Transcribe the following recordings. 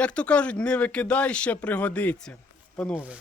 Як то кажуть, не викидай ще пригодиться. Панове.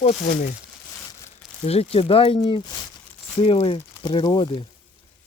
От вони. Життєдайні сили природи.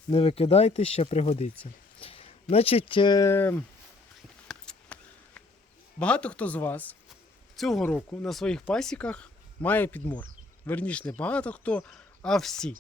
Не викидайте, ще пригодиться. Значить, е, багато хто з вас цього року на своїх пасіках має підмор. Верніше, не багато хто, а всі.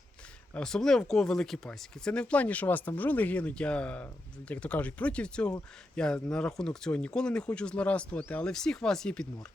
Особливо в кого великі пасіки. Це не в плані, що у вас там бджоли гинуть. Я, як то кажуть, проти цього. Я на рахунок цього ніколи не хочу злорадствувати, але всіх вас є підмор.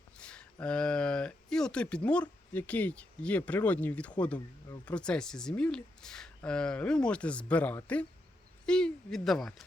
Е, і отой підмор, який є природнім відходом в процесі зимівлі, е, ви можете збирати і віддавати.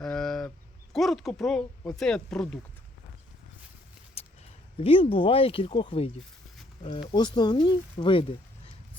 Е, коротко про оцей продукт. Він буває кількох видів. Е, основні види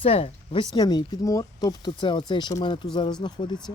це весняний підмор, тобто це оцей, що в мене тут зараз знаходиться,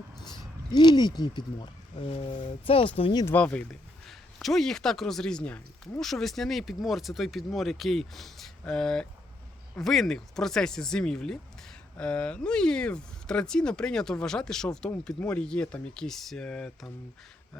і літній підмор. Е, Це основні два види. Чого їх так розрізняють? Тому що весняний підмор це той підмор, який е, виник в процесі зимівлі. Е, ну і традиційно прийнято вважати, що в тому підморі є там якісь там, е,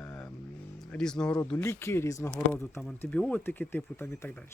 різного роду ліки, різного роду там, антибіотики, типу там і так далі.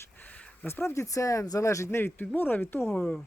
Насправді це залежить не від підмору, а від того,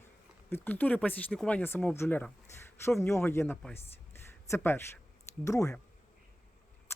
від культури пасічникування самого бджоляра. Що в нього є на пасіці. Це перше. Друге.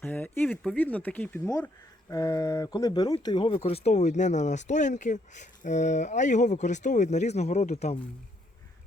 Е, І відповідно такий підмор, е, коли беруть, то його використовують не на настоянки, е, а його використовують на різного роду там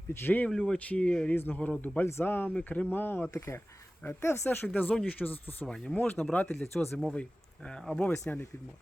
підживлювачі, різного роду бальзами, крема, таке. Те все, що йде зовнішнього застосування, можна брати для цього зимовий або весняний підмор.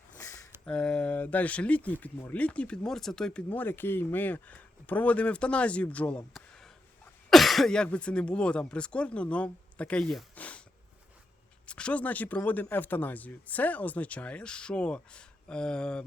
Далі літній підмор. Літній підмор це той підмор, який ми проводимо евтаназію бджолам. Як би це не було там прискорбно, але таке є. Що значить проводимо евтаназію? Це означає, що, е,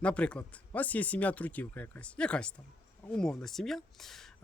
наприклад, у вас є сім'я трутівка якась, якась там умовна сім'я.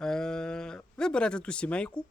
Е, ви берете ту сімейку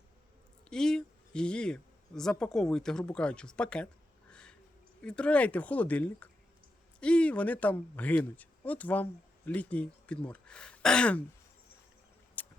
і її запаковуєте, грубо кажучи, в пакет, відправляєте в холодильник, і вони там гинуть. От вам літній підмор.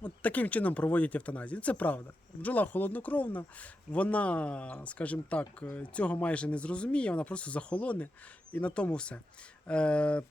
От таким чином проводять евтаназію. Це правда. Бджола холоднокровна, вона, скажімо так, е, цього майже не зрозуміє, вона просто захолоне і на тому все. Е,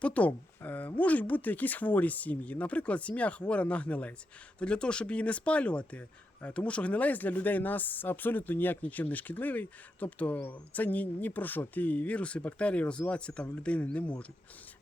Потім е, можуть бути якісь хворі сім'ї. Наприклад, сім'я хвора на гнилець. То для того, щоб її не спалювати, тому що гнилець для людей нас абсолютно ніяк нічим не шкідливий. Тобто це ні, ні про що. Ті віруси, бактерії розвиватися там в людини не можуть.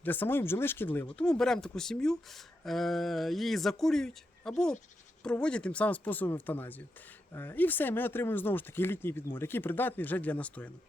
Для самої бджоли шкідливо. Тому беремо таку сім'ю, е, її закурюють або проводять тим самим способом евтаназію. Е, і все, ми отримуємо знову ж таки літній підмор, який придатний вже для настоянок.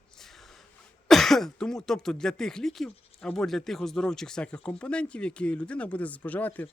Тому, тобто для тих ліків або для тих оздоровчих всяких компонентів, які людина буде споживати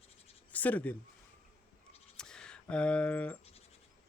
всередину. Е,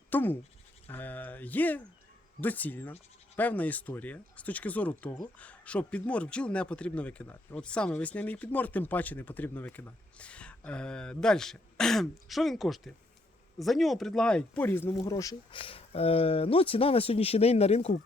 тому е, є доцільна певна історія з точки зору того, що підмор бджіл не потрібно викидати. От саме весняний підмор, тим паче не потрібно викидати. Е, Далі. Що він коштує? За нього предлагають по-різному грошей. Е, ну, ціна на сьогоднішній день на ринку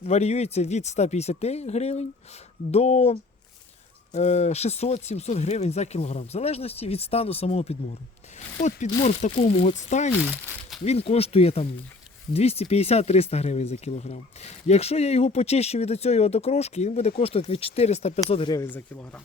варіюється від 150 гривень до 600-700 гривень за кілограм, в залежності від стану самого підмору. От підмор в такому от стані він коштує там 250-300 гривень за кілограм. Якщо я його почищу від оцієї окрошки, він буде коштувати від 400-500 гривень за кілограм.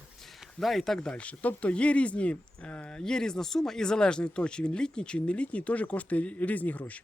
Да, і так далі. Тобто є, різні, е, є різна сума, і залежно від того, чи він літній, чи не літній, теж коштує різні гроші.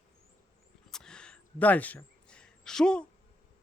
Далі. Що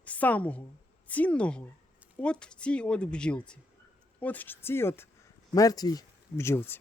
самого цінного от в цій от бджілці? От в цій от мертвій бджілці.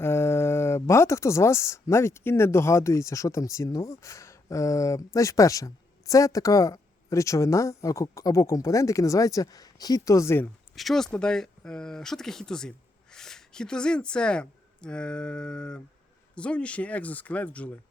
Е, багато хто з вас навіть і не догадується, що там цінного. Е, значить, перше, це така речовина або- компонент, який називається хітозин. Що складає, е, що таке хітозин? Хітозин це е, зовнішній екзоскелет бджоли.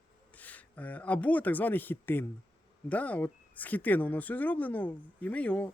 Е, або так званий хітин. Да? От з хітину воно все зроблено, і ми його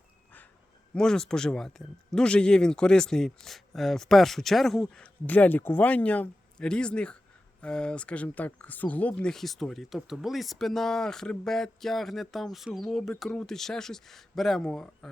можемо споживати. Дуже є він корисний е, в першу чергу для лікування різних, е, скажімо так, суглобних історій. Тобто болить спина, хребет тягне, там, суглоби крутить, ще щось. Беремо е,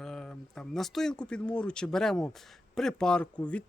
там, настоянку підмору, чи беремо припарку, від,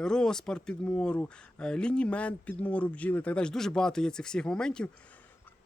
розпар підмору, лінімент підмору бджіли так далі. Дуже багато є цих всіх моментів.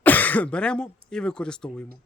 Беремо і використовуємо.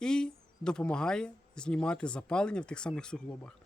І допомагає знімати запалення в тих самих суглобах.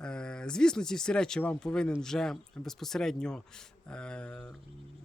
Е, Звісно, ці всі речі вам повинен вже безпосередньо е,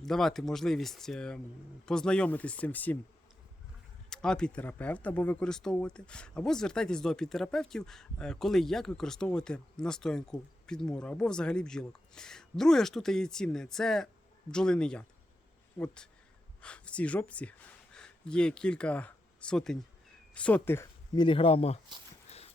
давати можливість е, познайомитись з цим всім апітерапевт або використовувати, або звертайтесь до апітерапевтів, коли як використовувати настоянку підмору, або взагалі бджілок. Друге, що тут є цінне, це бджолиний яд. От в цій жопці є кілька сотень сотих міліграма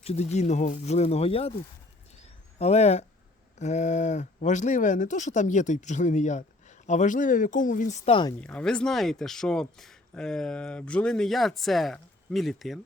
чудодійного бджолиного яду. Але е, важливе не то, що там є той бджолиний яд, а важливе, в якому він стані. А ви знаєте, що е, бджолиний яд це мілітин,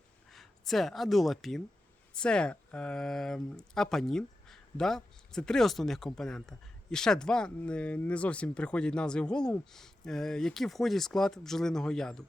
це адулапін, це е, апанін. Да? Це три основних компонента. І ще два не зовсім приходять назви в голову, е, які входять в склад бджолиного яду.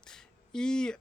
І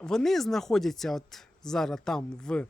вони знаходяться от зараз там в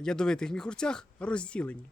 ядовитих міхурцях розділені.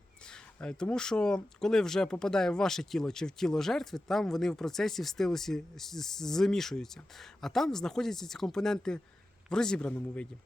Е, Тому що коли вже попадає в ваше тіло чи в тіло жертви, там вони в процесі в стилусі замішуються. А там знаходяться ці компоненти в розібраному виді.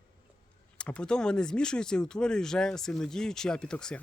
А потім вони змішуються і утворюють вже сильнодіючий апітоксин.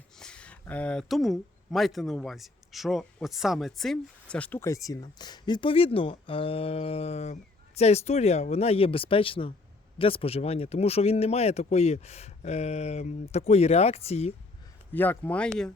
Е, тому майте на увазі, що от саме цим ця штука і цінна. Відповідно, е, ця історія вона є безпечна для споживання, тому що він не має такої, е, такої реакції, як має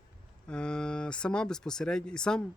е, сама безпосередньо і сам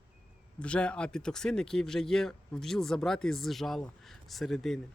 вже апітоксин, який вже є в забрати з жала середини.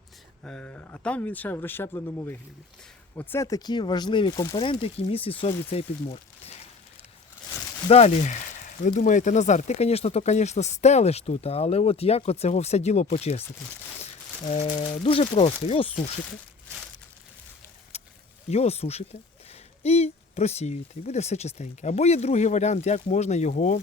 Е, а там він ще в розщепленому вигляді. Оце такі важливі компоненти, які містять собі цей підмор. Далі, ви думаєте, Назар, ти, звісно, то, звісно, стелиш тут, але от як оце все діло почистити? Е, дуже просто, його сушите. Його сушите і просіюєте, і буде все чистеньке. Або є другий варіант, як можна його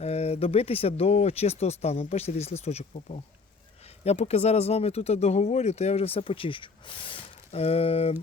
е, добитися до чистого стану. Бачите, десь листочок попав. Я поки зараз з вами тут договорю, то я вже все почищу. Е,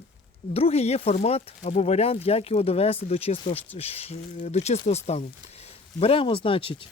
другий є формат або варіант, як його довести до чистого, до чистого стану. Беремо, значить,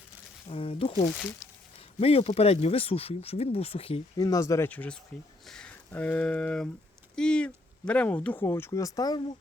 е, духовку. Ми його попередньо висушуємо, щоб він був сухий. Він у нас, до речі, вже сухий. І беремо в духовочку, його ставимо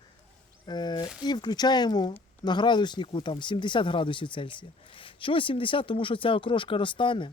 е, і включаємо на градуснику там, 70 градусів Цельсія. Чого 70? Тому що ця окрошка розтане,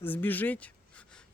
збіжить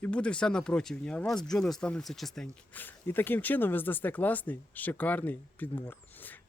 і буде вся на противні, а у вас бджоли остануться чистенькі. І таким чином ви здасте класний, шикарний підмор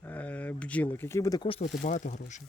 е, бджілок, який буде коштувати багато грошей.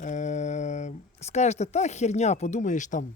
Е, скажете, та херня, подумаєш там.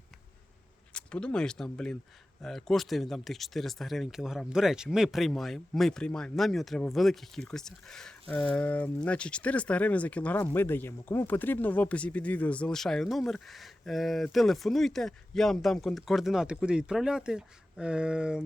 Подумаєш там, блін, коштує він там тих 400 гривень кілограм. До речі, ми приймаємо, ми приймаємо, нам його треба в великих кількостях. Е, значить, 400 гривень за кілограм ми даємо. Кому потрібно, в описі під відео залишаю номер. Е, телефонуйте, я вам дам координати, куди відправляти. Е,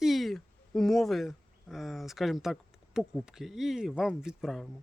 і умови, е, скажімо так, покупки. І вам відправимо.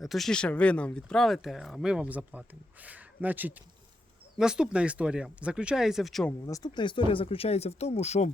Е, Точніше, ви нам відправите, а ми вам заплатимо. Значить, наступна історія заключається в чому? Наступна історія заключається в тому, що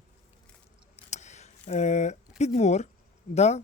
е, підмор, да,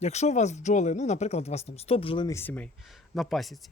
якщо у вас бджоли, ну, наприклад, у вас там 100 бджолиних сімей на пасіці,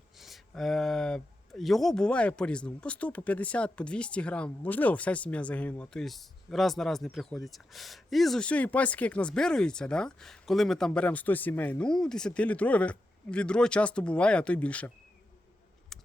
е, його буває по-різному. По 100, по 50, по 200 грам, можливо, вся сім'я загинула, тобто раз на раз не приходиться. І з усієї пасіки, як назбирується, да, коли ми там беремо 100 сімей, ну, 10-літрове відро часто буває, а то й більше.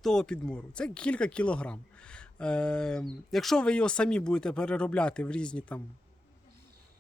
Того підмору. Це кілька кілограм. Е, якщо ви його самі будете переробляти в різні там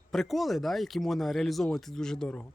приколи, да, які можна реалізовувати дуже дорого,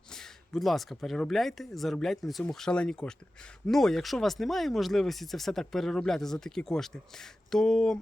будь ласка, переробляйте, заробляйте на цьому шалені кошти. Ну, якщо у вас немає можливості це все так переробляти за такі кошти, то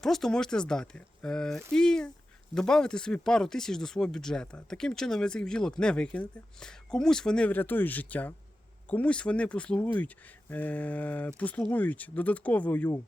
просто можете здати. Е, і додати собі пару тисяч до свого бюджету. Таким чином ви цих бджілок не викинете. Комусь вони врятують життя, комусь вони послугують, е, послугують додатковою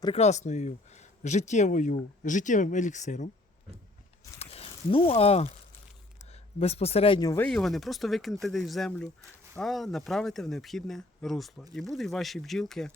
прекрасною життєвою, життєвим еліксиром. Ну, а безпосередньо ви його не просто викинете десь в землю, а направите в необхідне русло. І будуть ваші бджілки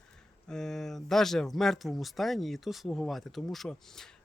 е, навіть в мертвому стані і то слугувати, тому що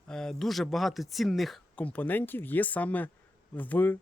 е, дуже багато цінних компонентів є саме в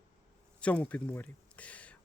цьому підморі.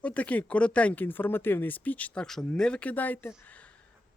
От такий коротенький інформативний спіч, так що не викидайте.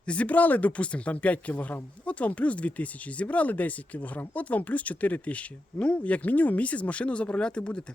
Зібрали, допустимо, там 5 кг, от вам плюс 2000. Зібрали 10 кг, от вам плюс 4000. Ну, як мінімум місяць машину заправляти будете.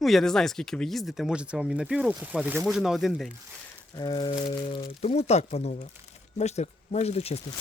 Ну, я не знаю, скільки ви їздите, може це вам і на півроку хватить, а може на один день. Е, тому так, панове. Бачите, майже дочистив.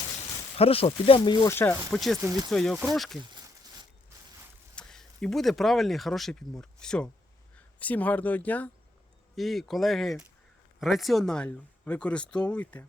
Хорошо, підемо ми його ще почистимо від цієї окрошки. І буде правильний хороший підмор. Все. Всім гарного дня. І, колеги, раціонально використовуйте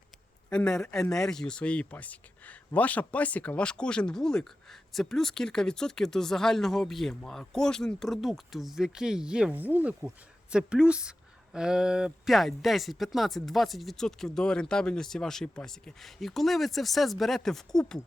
енергію своєї пасіки. Ваша пасіка, ваш кожен вулик це плюс кілька відсотків до загального об'єму. А кожен продукт, в який є в вулику, це плюс е, 5, 10, 15, 20 відсотків до рентабельності вашої пасіки. І коли ви це все зберете в купу,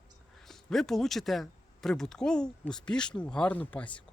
ви получите прибуткову, успішну, гарну пасіку.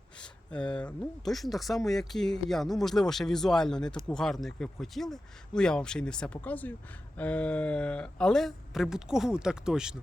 Е, ну, точно так само, як і я. Ну, можливо, ще візуально не таку гарну, як ви б хотіли. Ну, я вам ще й не все показую. Е, але прибуткову так точно.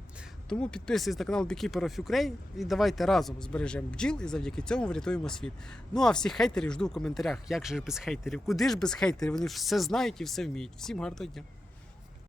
Тому підписуйтесь на канал Beekeeper of Ukraine і давайте разом збережемо бджіл і завдяки цьому врятуємо світ. Ну а всіх хейтерів жду в коментарях, як же ж без хейтерів, куди ж без хейтерів, вони ж все знають і все вміють. Всім гарного дня.